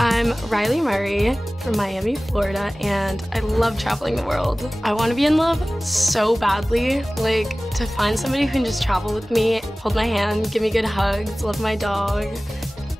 I'm Riley Murray from Miami, Florida, and I love traveling the world. I want to be in love so badly. Like, to find somebody who can just travel with me, hold my hand, give me good hugs, love my dog,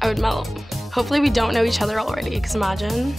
I would melt. Hopefully, we don't know each other already, because imagine.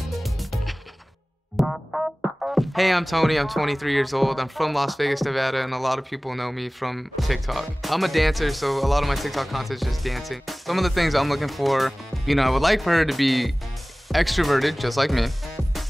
Hey, I'm Tony. I'm 23 years old. I'm from Las Vegas, Nevada, and a lot of people know me from TikTok. I'm a dancer, so a lot of my TikTok content is just dancing. Some of the things I'm looking for, you know, I would like for her to be extroverted, just like me,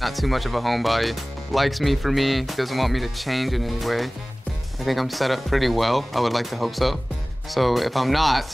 not too much of a homebody, likes me for me, doesn't want me to change in any way. I think I'm set up pretty well. I would like to hope so. So if I'm not,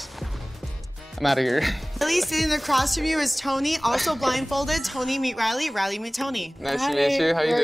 I'm out of here. Riley sitting across from you is Tony, also blindfolded. Tony meet Riley, Riley meet Tony. Nice to meet you. How you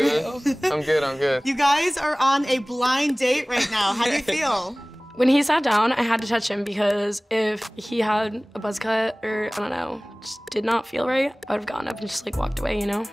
doing? I'm good, I'm good. You guys are on a blind date right now. How do you feel? When he sat down, I had to touch him because if he had a buzz cut or, I don't know, just did not feel right, I would have gotten up and just like walked away, you know?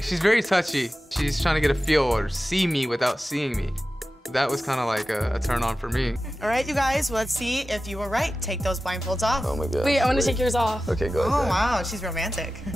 She's very touchy. She's trying to get a feel or see me without seeing me. That was kind of like a, a, turn on for me. All right, you guys, let's see if you were right. Take those blindfolds off. Oh my god. Wait, I want to take yours off. Okay, go Oh, ahead. wow, she's romantic.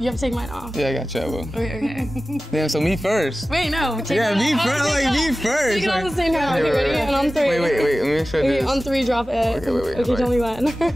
You have to take mine off. Yeah, I got you, I will. Okay, okay. Damn, so me first. Wait, no. Take Yeah, me first, like me first. Take it all at the same time. Okay, Okay, wait, ready? wait. And on three. Wait, wait, wait, let me make sure I do Okay, on three, drop it. Okay, wait, wait, Okay, hold tell me when. Okay,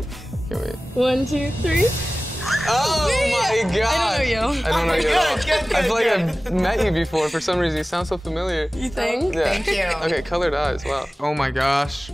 wait. One, two, three. Oh my god. I don't know you. I don't oh know you Good, at all. good, I feel like good, I've met you before for some reason. You sound so familiar. You think? Yeah. Thank you. Okay, colored eyes, wow. Oh my gosh.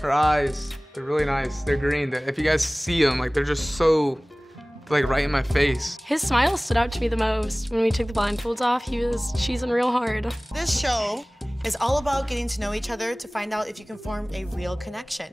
Her eyes, they're really nice. They're green. If you guys see them, like they're just so, like right in my face. His smile stood out to me the most. When we took the blindfolds off, he was cheesing real hard. This show is all about getting to know each other to find out if you can form a real connection.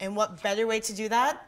And what better way to do that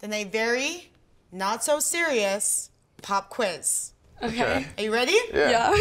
than a very not so serious pop quiz. Okay. Are you ready? Yeah.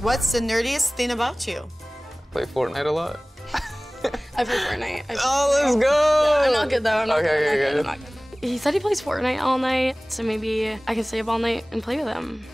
What's the nerdiest thing about you? I Play Fortnite a lot. I play Fortnite. I Oh, let's go. I'm not good though. I'm not Okay, good. okay, I'm not good. I'm not good. He said he plays Fortnite all night, so maybe I can stay up all night and play with him.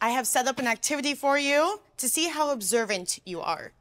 I have set up an activity for you to see how observant you are.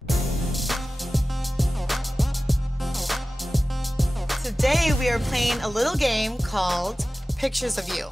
Today we are playing a little game called Pictures of You.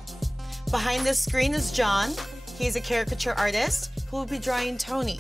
Behind this screen is John. He's a caricature artist who will be drawing Tony,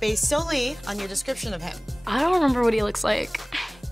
based solely on your description of him. I don't remember what he looks like.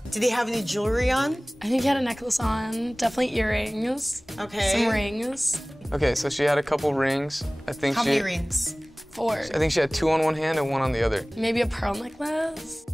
Did he have any jewelry on? I think he had a necklace on, definitely earrings, Okay. some rings. Okay, so she had a couple rings. I think How she. many rings? Four. I think she had two on one hand and one on the other. Maybe a pearl necklace.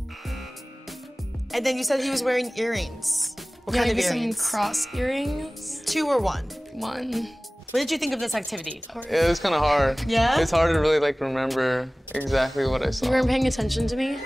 And then you said he was wearing earrings. What Yeah, kind of maybe some earrings? cross earrings. Two or one? One. What did you think of this activity? Yeah, it was kind of hard. Yeah? It's hard to really like remember exactly what I saw. You weren't paying attention to me?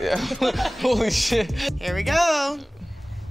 Yeah. Holy shit. Here we go.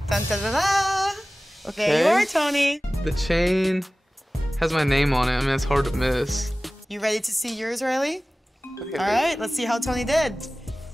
Dun, da, da, da. There you are, Tony. The chain has my name on it. I mean, it's hard to miss. You ready to see yours, Riley? All All right, let's see how Tony did.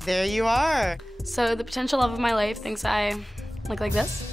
There you are. So the potential love of my life thinks I look like this.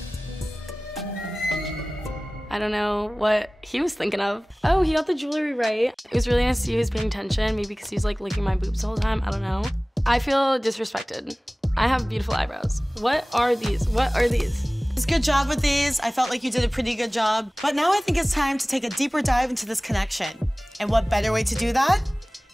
I don't know what he was thinking of. Oh, he got the jewelry right. It was really nice to see he was paying attention, maybe because he was like licking my boobs the whole time. I don't know. I feel disrespected. I have beautiful eyebrows. What are these? What are these? Good job with these. I felt like you did a pretty good job. But now I think it's time to take a deeper dive into this connection. And what better way to do that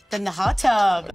than the hot tub?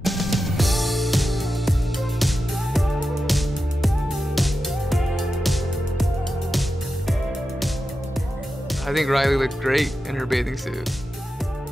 I think Riley looked great in her bathing suit.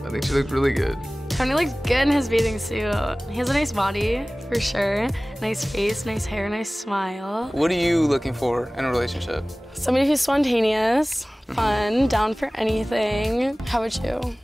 I think she looked really good. Tony looks good in his bathing suit. He has a nice body, for sure. Nice face, nice hair, nice smile. What are you looking for in a relationship? Somebody who's spontaneous, mm-hmm. fun, down for anything. How about you?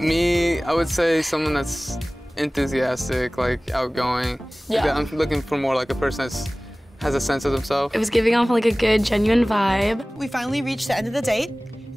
Me, I would say someone that's enthusiastic, like outgoing. Like, Yeah. I'm looking for more like a person that's has a sense of themselves. It was giving off like a good, genuine vibe. We finally reached the end of the date,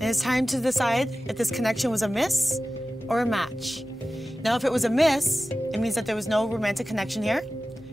and it's time to decide if this connection was a miss or a match. Now, if it was a miss, it means that there was no romantic connection here.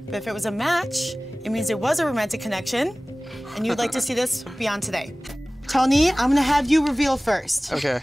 But if it was a match, it means there was a romantic connection, and you'd like to see this beyond today. Tony, I'm gonna have you reveal first. Okay.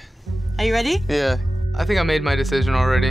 Are you ready? Yeah. I think I made my decision already.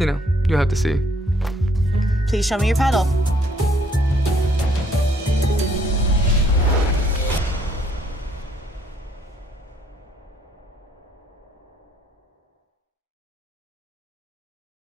You know, you have to see. Please show me your paddle.